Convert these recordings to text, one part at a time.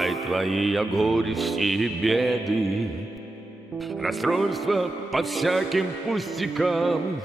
Забывай твои о горести и беды, Расстройства по всяким пустякам.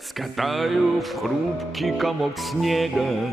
Скатаю в хрупкий комок снега.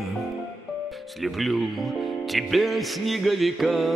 Слеплю тебе снеговика.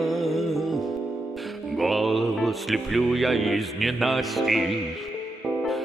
Голову слеплю я из ненастий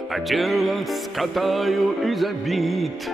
А тело скатаю из обид.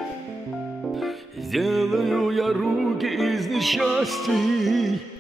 Сделаю я руки из несчастий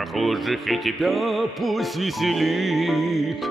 Прохожих и тебя пусть веселит.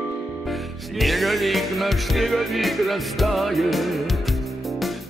Снеговик наш снеговик растает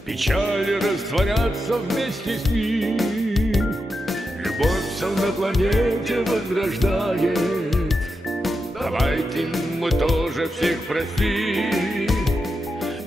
Печали растворятся вместе с ним. Любовь все на планете возрождает. Давайте мы тоже всех простим.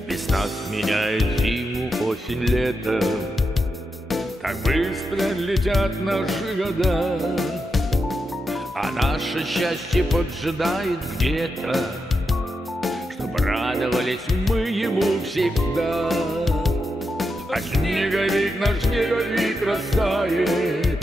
Без нас меняет зиму, осень, лето. Так быстро летят наши года А наше счастье поджидает где-то Чтоб радовались мы ему всегда. А снеговик наш снеговик растает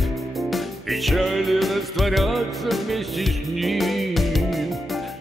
Печали растворятся вместе с ним.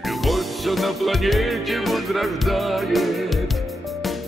Любовь все на планете возрождает.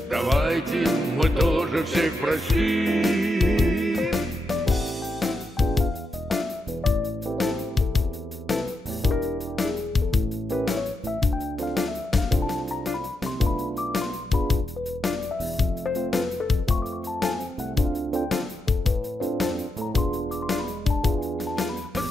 Давайте мы тоже всех простим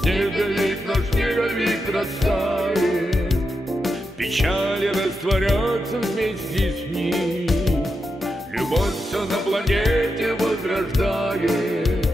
Снеговик наш снеговик растает Печали растворятся вместе с ним. Любовь все на планете возрождает.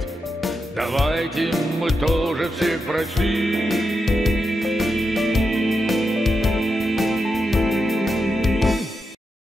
Давайте мы тоже всех простим